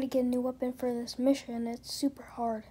try to get a new weapon for this mission. It's super hard.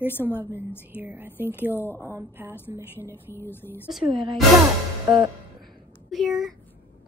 Here's some weapons here. I think you'll um pass the mission if you use these. Let's see what I got. Uh, here.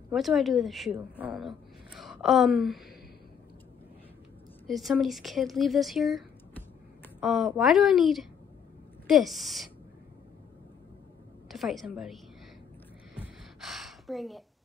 What do I do with a shoe? I don't know. Um, did somebody's kid leave this here? Uh, why do I need this to fight somebody? Bring it.